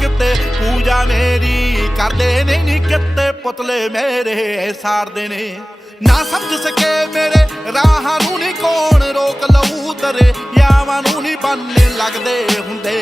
ਕਿਤੇ ਪੂਜਾ ਮੇਰੀ ਕਰਦੇ ਨੇ ਨੀ ਕਿਤੇ ਪੁਤਲੇ ਮੇਰੇ ਸਾੜਦੇ ਨੇ। ਨਾ ਸਮਝ ਸਕੇ ਮੇਰੇ ਰਾਹਾਂ ਨੂੰ ਨੀ ਕੌਣ ਰੋਕ ਲਊ ਤਰੇ ਯਾਵਾਂ ਨੂੰ ਨੀ ਬੰਨੇ ਲੱਗਦੇ ਹੁੰਦੇ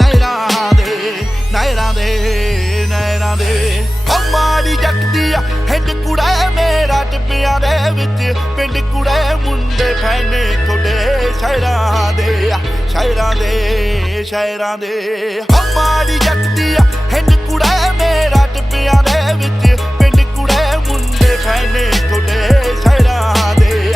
ਨਹਿਰਾਂ ਦੇ ਨਹਿਰਾਂ ਦੇ ਨਹਿਰਾਂ ਦੇ। ਓ ਮਾੜੀ ਜੱਟਦੀ ਆ ਹਿੰਡ ਕੁੜਾ ਮੇਰਾ ਟਿੱਬਿਆਂ ਦੇ ਵਿੱਚ। ਪਿੰਡ ਕੁੜੇ ਮੁੰਡੇ ਫੈਨੇ ਤੁਹਾਡੇ ਸ਼ਹਿਰਾਂ ਦੇ ਆ, ਸ਼ਹਿਰਾਂ ਦੇ ਸ਼ਹਿਰਾਂ ਦੇ। ਓ ਮਾੜੀ ਜੱਟਦੀ